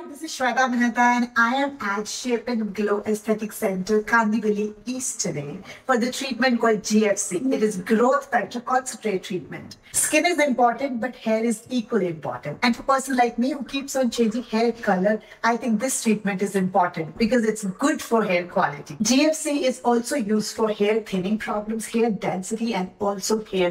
Hi, this is Shweta Mehta and I am at Shape and Glow Aesthetic Center, Kandivali East today for the treatment called GFC. It is growth factor concentrate treatment. Skin is important, but hair is equally important. And for a person like me who keeps on changing hair color, I think this treatment is important because it's good for hair quality. GFC is also used for hair thinning problems, hair density, and also hair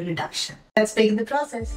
reduction. Let's begin the process.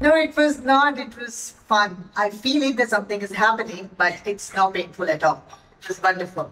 No, it was not. It was fun. I feel it that something is happening, but it's not painful at all. It was wonderful.